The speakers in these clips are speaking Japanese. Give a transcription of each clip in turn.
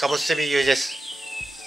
かぼすセビゆうです。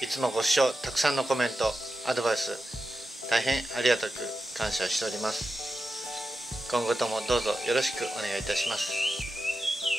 いつもご視聴たくさんのコメントアドバイス大変ありがたく感謝しております。今後ともどうぞよろしくお願いいたします。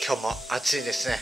今日も暑いですね。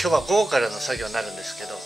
今日は午後からの作業になるんですけど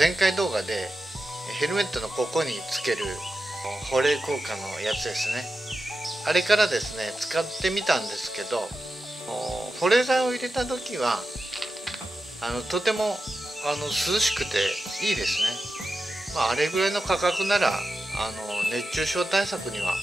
前回動画でヘルメットのここにつける保冷効果のやつですね。あれからですね使ってみたんですけど保冷剤を入れた時はあのとてもあの涼しくていいですね、まあ、あれぐらいの価格ならあの熱中症対策には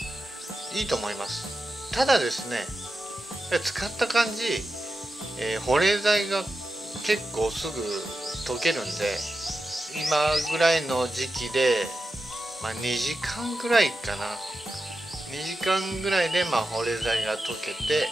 いいと思います。ただですね使った感じ、えー、保冷剤が結構すぐ溶けるんで今ぐらいの時期で、まあ、2時間ぐらいかな。2時間ぐらいで、まあ、保冷剤が溶けて、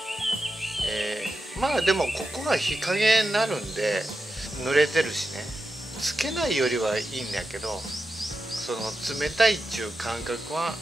えー、まあでもここが日陰になるんで濡れてるしね。つけないよりはいいんだけどその冷たいっちゅう感覚は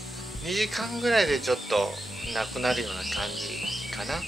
2時間ぐらいでちょっとなくなるような感じかな。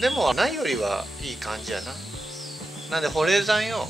でもないよりはいい感じやな。なんで保冷剤を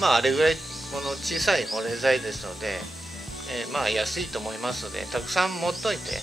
まああれぐらいこの小さい保冷剤ですので、えー、まあ安いと思いますのでたくさん持っといて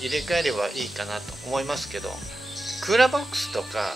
入れ替えればいいかなと思いますけどクーラーボックスとか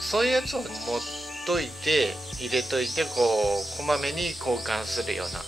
そういうやつを持ってといて入れといてこうこまめに交換するような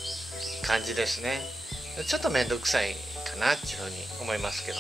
感じですね。ちょっと面倒くさいかなっていうふうに思いますけど。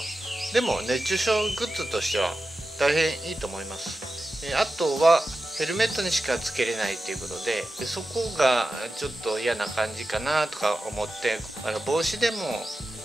でも熱中症グッズとしては大変いいと思います。あとはヘルメットにしかつけれないということでそこがちょっと嫌な感じかなとか思ってあの帽子でも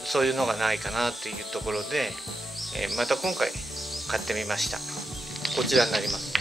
そういうのがないかなというところで、また今回買ってみました。こちらになります。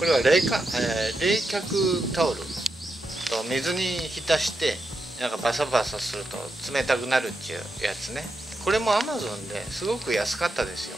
これは冷か、えー、冷却タオルと水に浸してなんかバサバサすると冷たくなるっていうやつね。これも Amazon ですごく安かったですよ。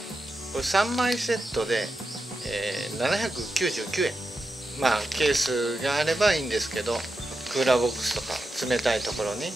これ3枚セットで、えー、799円。まあケースがあればいいんですけどクーラーボックスとか冷たいところに、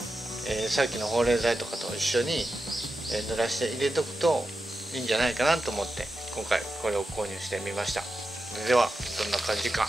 えー、さっきの保冷剤とかと一緒に、えー、濡らして入れとくといいんじゃないかなと思って今回これを購入してみました。それではどんな感じか。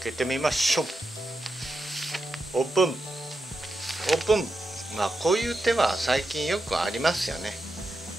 開けてみましょう。オープン。オープン。まあこういう手は最近よくありますよね。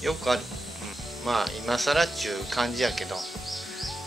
よくある、うん、まあ今更っちゅう感じやけど。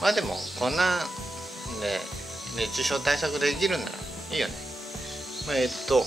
まあでもこんなね熱中症対策できるならいいよね、まあ、えっと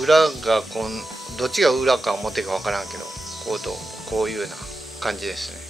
裏がこんどっちが裏か表か分からんけどこうとこういうような感じですね。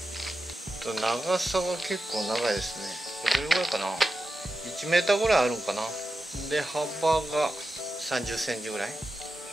と長さが結構長いですね。どれぐらいかな？1メーターぐらいあるんかな。で幅が30センチぐらい。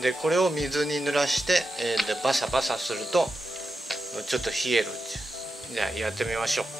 でこれを水に濡らして、えー、でバサバサするとちょっと冷えるじゃあやってみましょう、は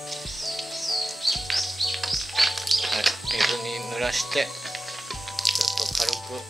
い、水に濡らしてちょっと軽く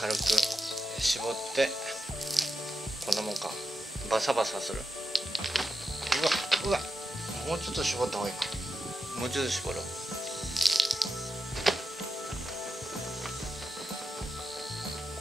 軽く絞ってこんなもんか。バサバサするうわもうちょっと絞った方がいいか。もうちょっと絞ろう。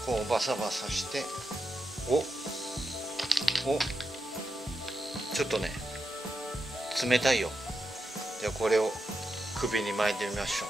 こうバサバサしておお。ちょっとね冷たいよ。じゃあこれを首に巻いてみましょう。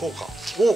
こうか。お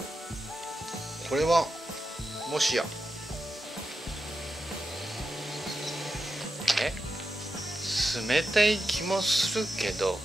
これはもしや。冷たい気もするけど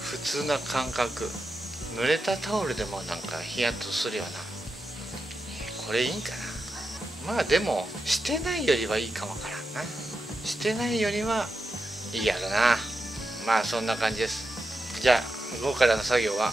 普通な感覚。濡れたタオルでもなんかヒヤッとするよな。これいいんかな。まあでもしてないよりはいいかもわからんな。してないよりはいいやろな。まあそんな感じです。じゃあ午後からの作業は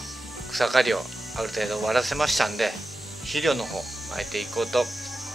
草刈りをある程度終わらせましたんで肥料の方巻いていこうと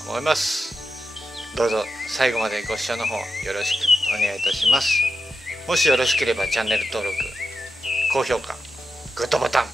思います。どうぞ最後までご視聴の方よろしくお願いいたします。もしよろしければチャンネル登録高評価グッドボタン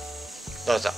どうぞ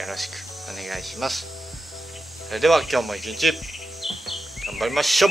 よろしくお願いします。それでは今日も一日頑張りましょう。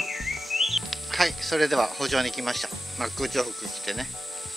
はいそれでは補助に来ました。真っ空調服着てね。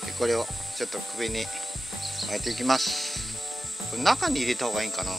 でこれをちょっと首に巻いていきます。これ中に入れた方がいいんかな？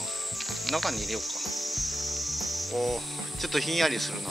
中に入れようか。おちょっとひんやりするな。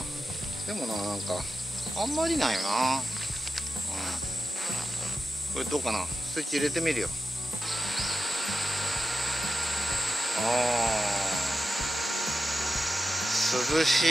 でもななんかあんまりないよな。これどうかな？スイッチ入れてみるよ。涼しい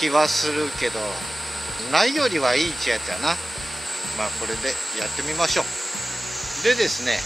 気はするけどないよりはいいってやつやな。まあこれでやってみましょう。でですね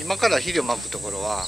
今から肥料まくところは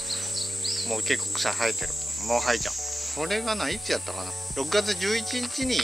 もう結構草生えてる。もう生えちゃう。これがないつやったかな？6月11日に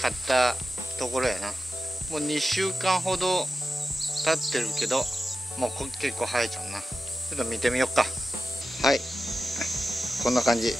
買ったところやな。もう2週間ほど経ってるけどもう結構生えちゃうな。ちょっと見てみよっか。はい。こんな感じ。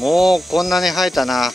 もうこんなに生えたな。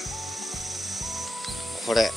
これ。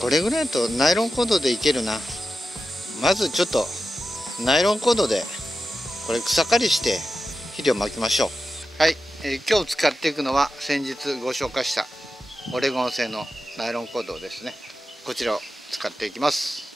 これぐらいだとナイロンコードでいけるな。まずちょっとナイロンコードでこれ草刈りして肥料巻きましょう。はい、えー、今日使っていくのは先日ご紹介したオレゴン製のナイロンコードですね。こちらを使っていきます。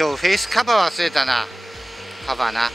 今日フェイスカバー忘れたな。カバーな。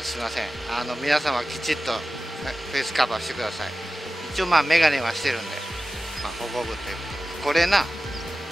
すいません。あの皆様きちっとフェイスカバーしてください。一応まあメガネはしてるんで、まあ、保護具というこれな。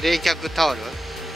冷却タオル。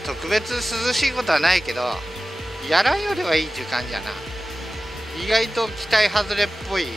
特別涼しいことはないけどやらんよりはいいっていう感じやな。意外と期待外れっぽい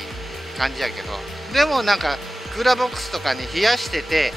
感じやけど。でもなんかクーラーボックスとかに冷やしてて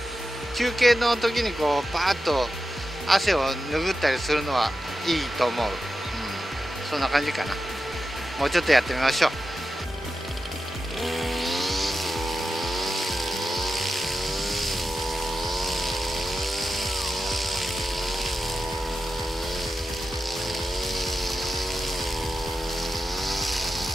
休憩の時にこうバーッと汗を拭ったりするのはいいと思う、うん、そんな感じかな。もうちょっとやってみましょう。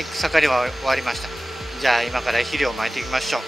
い草刈りは終わりました。じゃあ今から肥料をまいていきましょう。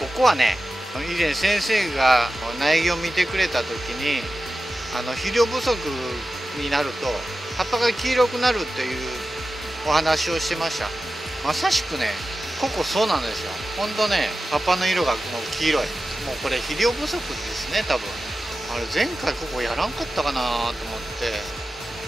ここはね以前先生が苗木を見てくれた時にあの肥料不足になると葉っぱが黄色くなるっていうお話をしてました。まさしくねここそうなんですよ。ほんとね葉っぱの色がもう黄色い。もうこれ肥料不足ですね多分。あれ前回ここやらんかったかなと思って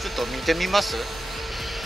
ちょっと見てみます？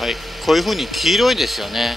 はい。こういう風に黄色いですよね。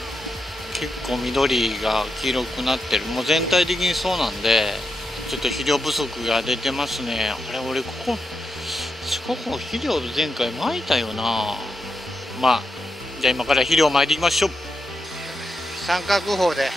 結構緑が黄色くなってる。もう全体的にそうなんでちょっと肥料不足が出てますね。あれ俺ここここ肥料前回撒いたよな。まあじゃあ今から肥料撒いていきましょう。三角砲で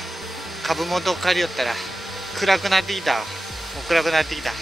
株元借りよったら暗くなってきた。もう暗くなってきた。い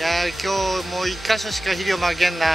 や今日もう1箇所しか肥料まけんな。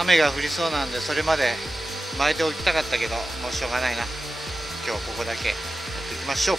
雨が降りそうなんでそれまで巻いておきたかったけどもうしょうがないな。今日ここだけやっていきましょう、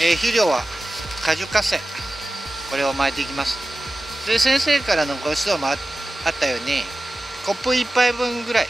えー、肥料は果樹化成これを巻いていきます。で先生からのご指導もあったようにコップ1杯分ぐらい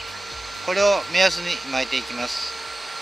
これを目安に巻いていきます、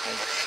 はい。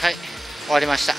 はい終わりました。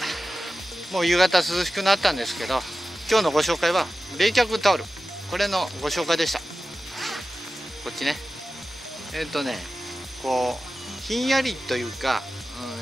もう夕方涼しくなったんですけど今日のご紹介は冷却タオル。これのご紹介でした。こっちね。えっ、ー、とねこうひんやりというか、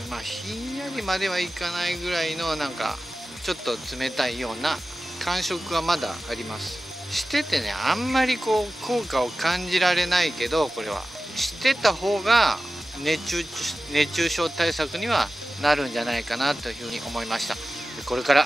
まあひんやりまではいかないぐらいのなんかちょっと冷たいような感触はまだあります。しててねあんまりこう効果を感じられないけどこれは。してた方が熱中熱中症対策にはなるんじゃないかなというふうに思いました。これから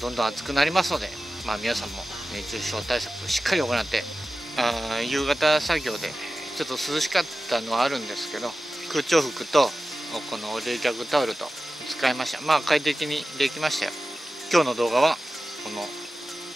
どんどん暑くなりますので、まあ、皆さんも熱中症対策をしっかり行ってあ夕方作業でちょっと涼しかったのはあるんですけど空調服とこの冷却タオルと使いました。まあ快適にできましたよ。今日の動画はこの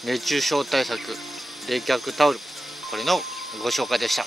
熱中症対策冷却タオル。これのご紹介でした。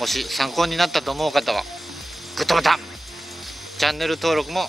もし参考になったと思う方はグッドボタン。チャンネル登録も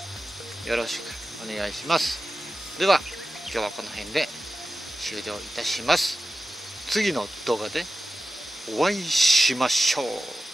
よろしくお願いします。では今日はこの辺で終了いたします。次の動画でお会いしましょう。